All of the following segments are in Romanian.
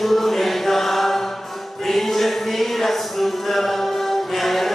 tu ne-ai dat, prin jertfirea sfântă ne-ai.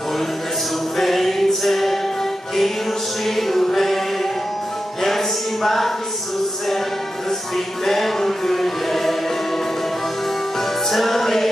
Multe suferințe, chinuri și dureri, ne-ai schimbat, Iisuse, în spitevul gânderi. Să-mi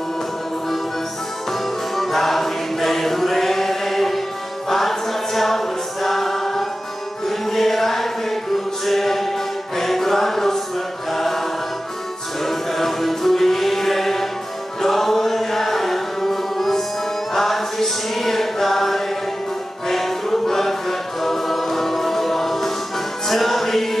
Să-mi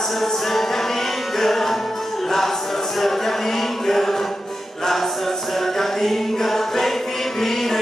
Lasă-l să te atingă, lasă-l să te atingă, lasă-l să te atingă, vei fi binecuvântat.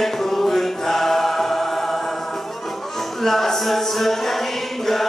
Lasă-l să te atingă,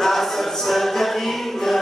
lasă-l să te atingă,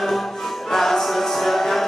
lasă-l să te atingă,